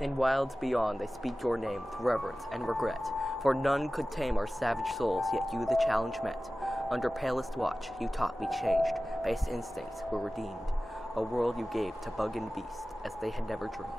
In wilds beyond, they speak your name with reverence and regret. For none could tame our savage souls, yet you the challenge met. Under palest watch, you taught me changed. Base instincts were redeemed. A world you gave to bug and beast, as they had never dreamed.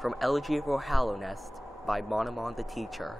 From Elegy for Hallownest by Monomon the Teacher.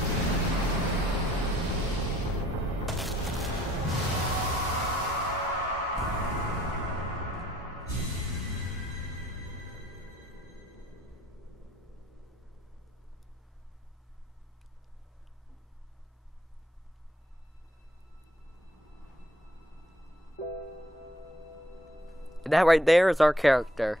That right there is our character.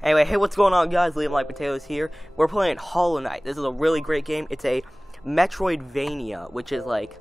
Anyway, hey, what's going on, guys? Liam Like Potatoes here. We're playing Hollow Knight. This is a really great game. It's a Metroidvania, which is like,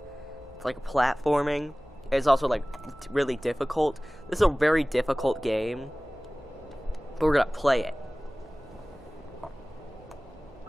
it's like a platforming. It's also like really difficult. This is a very difficult game, but we're gonna play it.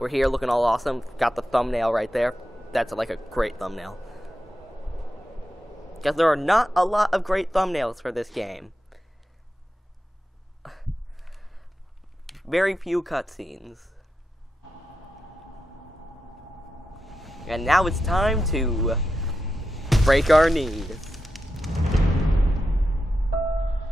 We're here looking all awesome. Got the thumbnail right there. That's like a great thumbnail. Because there are not a lot of great thumbnails for this game. Very few cutscenes. And now it's time to break our knees.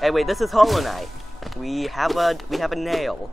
Hey, wait, this is Hollow Knight. We have a we have a nail.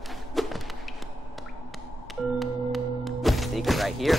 Secret right here.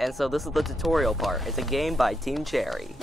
And so this is the tutorial part. It's a game by Team Cherry.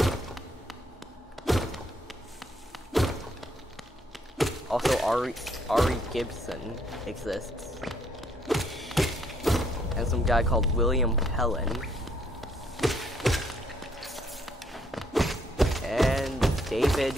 Also, Ari, Ari Gibson exists. And some guy called William Pellen. And David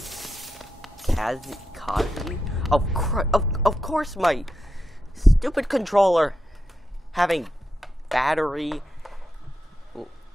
Kazi, Kazi? Of, of, of course my stupid controller having battery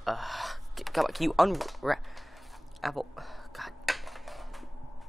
uh, come on, can you unwrap? Apple, God,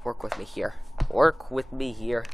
work with me here. Work with me here.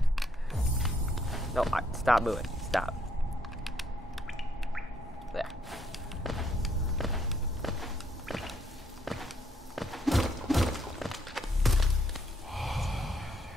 No, I, stop moving. Stop. There.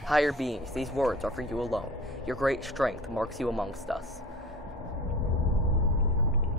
Higher beings, these words are for you alone. Your great strength marks you amongst us.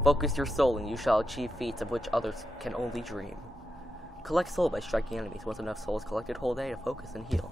Focus your soul and you shall achieve feats of which others can only dream. Collect soul by striking enemies. Once enough souls collected, hold A to focus and heal.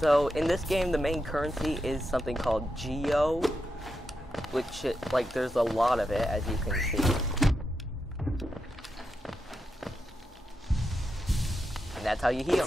So in this game, the main currency is something called Geo, which like there's a lot of it as you can see. And that's how you heal.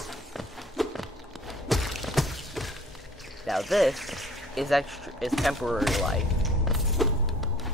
Now this is extra is temporary life.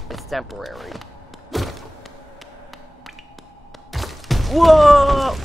It's temporary. Whoa!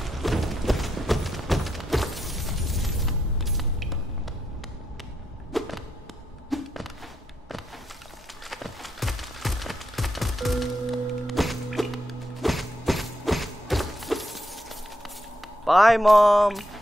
Bye, Mom.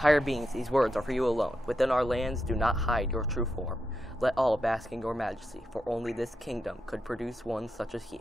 Higher beings, these words are for you alone. Within our lands, do not hide your true form. Let all bask in your majesty, for only this kingdom could produce one such as he.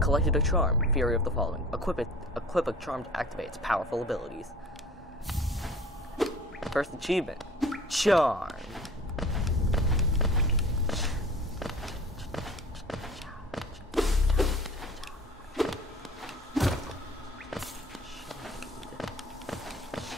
Collected a charm, Fury of the Fallen. Equip it, equip a charm to activate its powerful abilities. First achievement, Charm.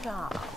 shop.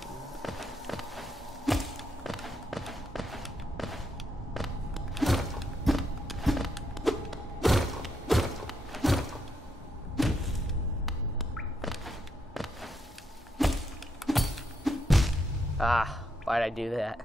Ah, why did I do that?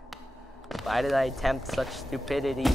Why did I attempt such stupidity?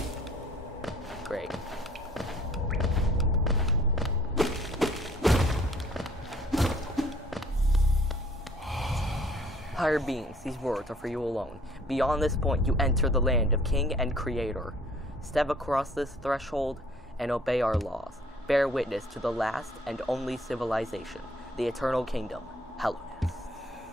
Higher beings, these words are for you alone. Beyond this point, you enter the land of King and Creator. Step across this threshold and obey our laws. Bear witness to the last and only civilization, the Eternal Kingdom, Hallownest.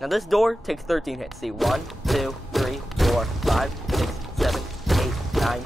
Now this door takes 13 hits. See, 1, 2, 3, 4, 5, 6, 7, 8, 9,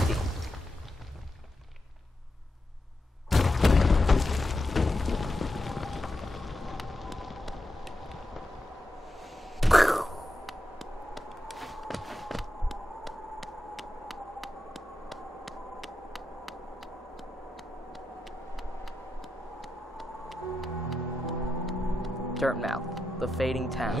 town.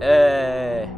Hey,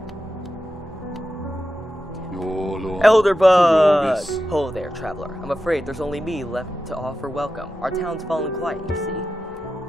YOLO. Elderbug! Hello there, traveler. I'm afraid there's only me left to offer welcome. Our town's fallen quiet, you see.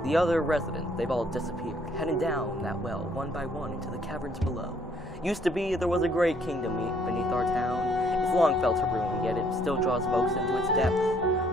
The other residents, they've all disappeared, heading down that well, one by one, into the caverns below. Used to be there was a great kingdom beneath our town. It's long fell to ruin, yet it still draws folks into its depths.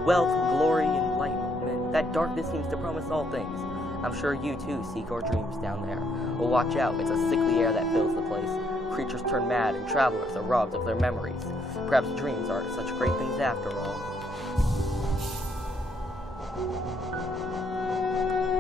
Wealth, glory, enlightenment. That darkness seems to promise all things. I'm sure you too seek your dreams down there. Well, watch out, it's a sickly air that fills the place. Creatures turn mad and travelers are robbed of their memories. Perhaps dreams aren't such great things after all.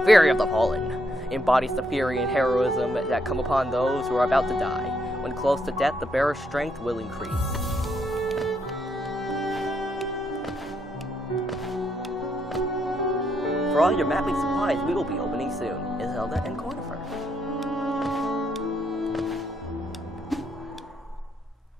Fury of the Fallen embodies the fury and heroism that come upon those who are about to die. When close to death, the bearer's strength will increase. For all your mapping supplies, we will be opening soon. Iselda and Cornifer.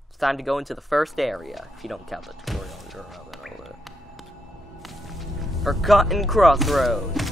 It's time to go into the first area, if you don't count the tutorial and. Forgotten Crossroads.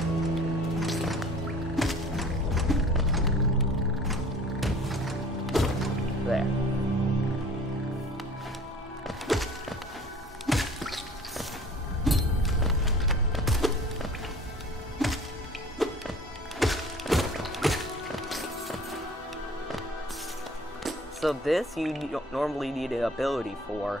So this you normally need an ability for,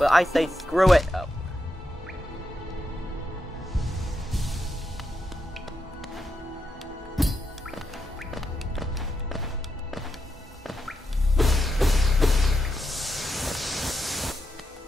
but I say screw it. Oh.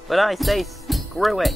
But I say screw it.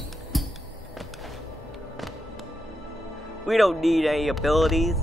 We don't need any abilities.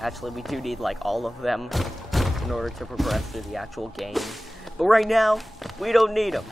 Actually, we do need like all of them in order to progress through the actual game. But right now, we don't need them.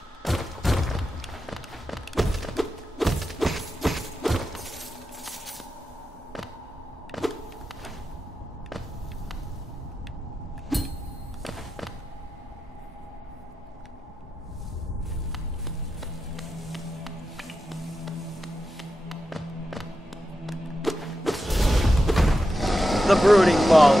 The Brooding Mole.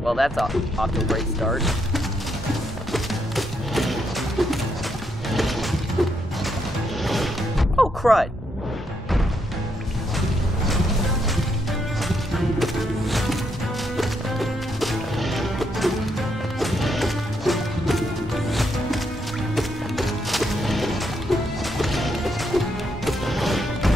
Well, that's off, off to a great start. Oh, crud. Crud.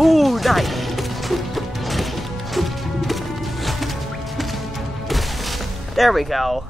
Ooh, nice. There we go.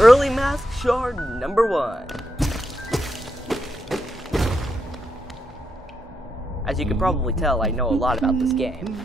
Early mask shard number one. As you can probably tell, I know a lot about this game.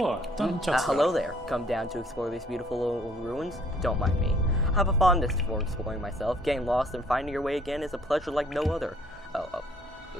Oh, Uh, hello there. Come down to explore these beautiful little ruins? Don't mind me. I have a fondness for exploring myself. Getting lost and finding your way again is a pleasure like no other. Oh, oh.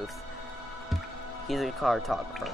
Oops. He's a cartographer.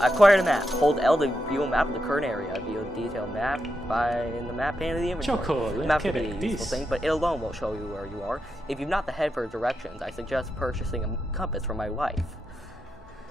Acquire the map. Hold L to view a map of the current area. View a detailed map by in the map pane of the inventory. Choco, the map can be a useful this. thing, but it alone won't show you where you are. If you've not the head for directions, I suggest purchasing a compass for my wife.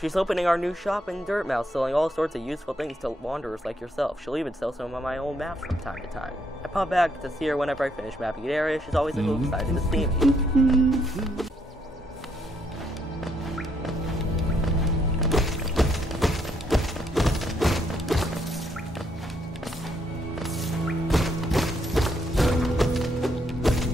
She's opening our new shop in Dirtmouth, selling all sorts of useful things to wanderers like yourself. She'll even sell some of my old maps from time to time. I pop back to see her whenever I finish mapping the area. She's always a little mm-hmm. excited to see me.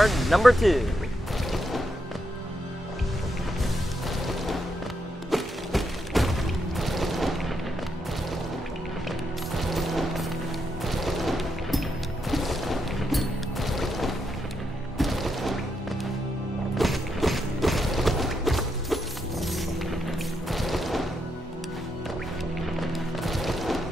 Guard number two.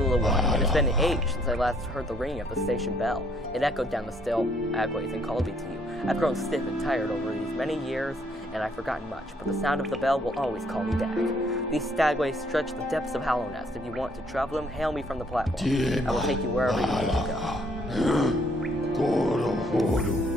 Little one. It has been an age since I last heard the ringing of the station bell. It echoed down the stagways and called me to you. I've grown stiff and tired over these many years, and I've forgotten much, but the sound of the bell will always call me back. These stagways stretch the depths of Hallownest. If you want to travel them, hail me from the platform. I will take you wherever you need to go.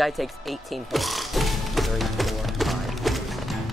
guy takes 18 hits. 3, 4, 5,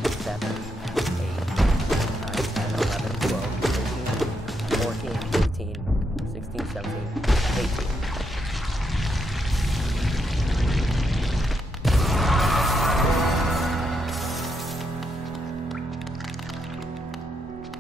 6, 7, 8, 9, 10, 11, 12, 13, 14, 15, 16, 17, 18.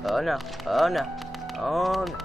Oh no, oh no, oh no.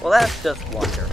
Well, that's just wonderful.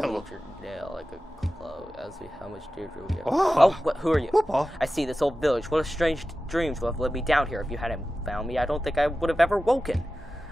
Are you opening your nail like a clove as we how much Deirdre will get? Oh. oh, what, who are you? I see this old village. What a strange dreams would have led me down here. If you hadn't found me, I don't think I would have ever woken.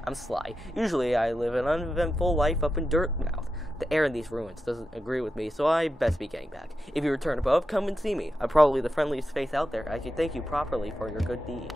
I'm Sly. Usually I live an uneventful life up in Dirtmouth. The air in these ruins doesn't agree with me, so I best be getting back. If you return above, come and see me. I'm probably the friendliest face out there. I can thank you properly for your good deed.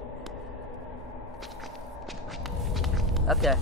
Okay.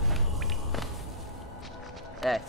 Hey.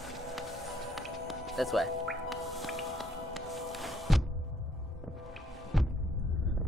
This way.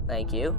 Thank you.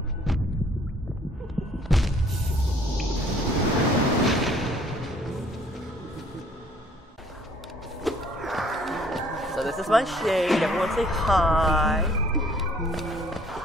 So this is my shade. Everyone say hi.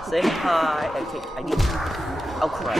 Say hi. Okay, I need. Oh crap.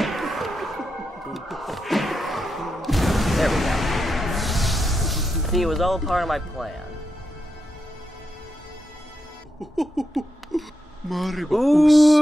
There we go. See, it was all part of my plan. Ooh.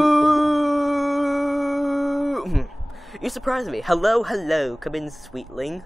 You surprised me. Hello, hello. Come in, sweetling.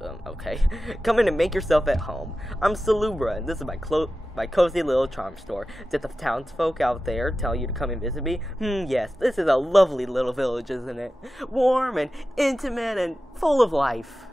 Um, okay. Come in and make yourself at home. I'm Salubra, and this is my clo- my cozy little charm store. Did the townsfolk out there tell you to come and visit me? Hmm, yes. This is a lovely little village, isn't it? Warm and intimate and full of life.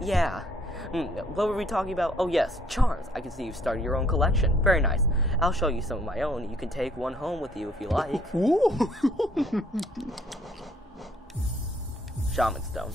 Yeah. Hmm, what were we talking about? Oh, yes, charms. I can see you've started your own collection. Very nice. I'll show you some of my own. You can take one home with you if you like. Shaman Stone.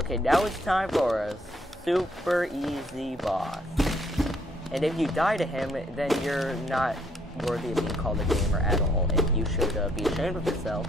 Okay, now it's time for a super easy boss. And if you die to him, then you're not worthy of being called a gamer at all, and you should uh, be ashamed of yourself.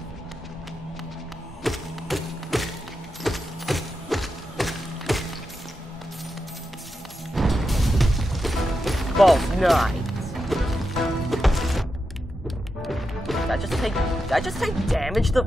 False Knight. Did I just take did I just take damage the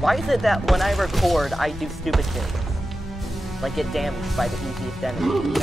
Why is it that when I record I do stupid things? Like get damaged by the easiest enemy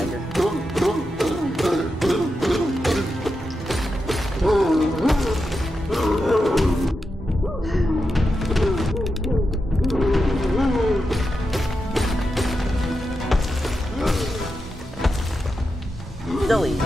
easy.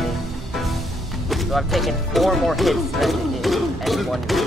So I've taken four more hits than anyone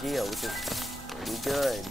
geo, which is pretty good.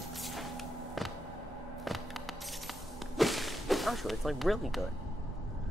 Actually, it's like really good.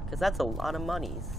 Because that's a lot of monies.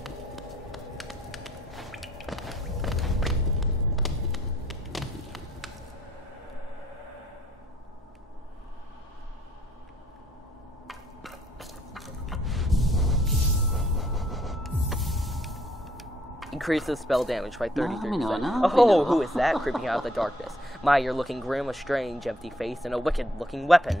Increases spell damage by 33%. Oh, who is that creeping out of the darkness? My, you're looking grim, a strange, empty face, and a wicked-looking weapon.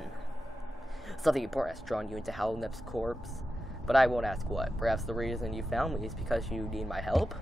Something important has drawn you into Hallownest's corpse. But I won't ask what. Perhaps the reason you found me is because you need my help?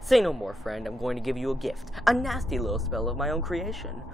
Say no more, friend. I'm going to give you a gift. A nasty little spell of my own creation.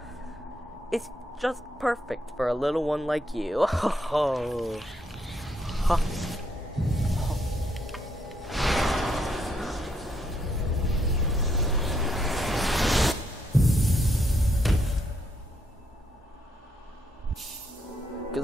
It's just perfect for a little one like you. Oh.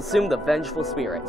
Consume the Vengeful Spirit.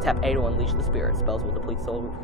Tap A to unleash the spirit. Spells will deplete soul.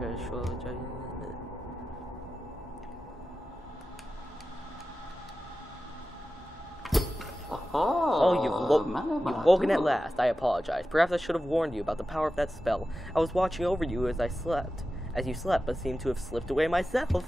Oh, you've, wo- you've woken at last. I apologize. Perhaps I should have warned you about the power of that spell. I was watching over you as I slept, as you slept, but seemed to have slipped away myself.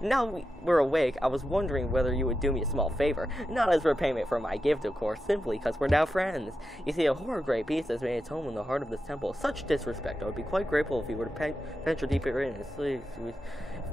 Now we we're awake, I was wondering whether you would do me a small favor. Not as repayment for my gift, of course, simply because we're now friends. You see, a horror great beast has made its home in the heart of this temple. Such disrespect. I would be quite grateful if you were to pen- venture deeper in. It's, it's,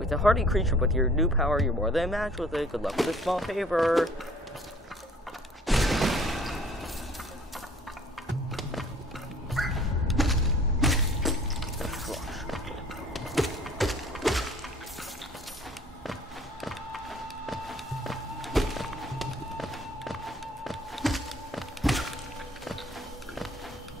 it's a hardy creature, but your new power, you're more than a match with it. Good luck with this small favor.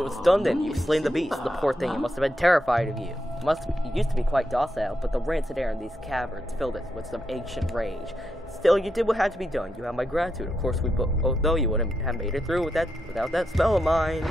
So it's done then. You've slain the beast. The poor thing. It must have been terrified of you. It must. It used to be quite docile, but the rancid air in these caverns filled it with some ancient rage. Still, you did what had to be done. You have my gratitude. Of course, we both know you wouldn't have made it through with that without that spell of mine.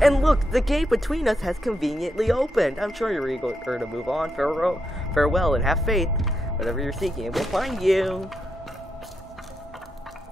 And look, the gate between us has conveniently opened. I'm sure you're eager to move on. Farewell, farewell, and have faith. Whatever you're seeking, it will find you.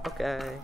Okay.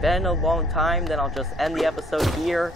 Been a long time, then I'll just end the episode here,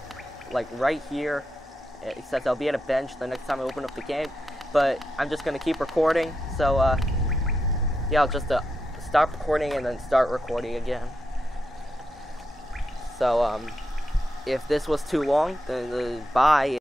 like right here, except I'll be at a bench the next time I open up the game. But I'm just gonna keep recording, so uh, yeah, I'll just uh, stop recording and then start recording again. So, um, if this was too long, then uh, bye.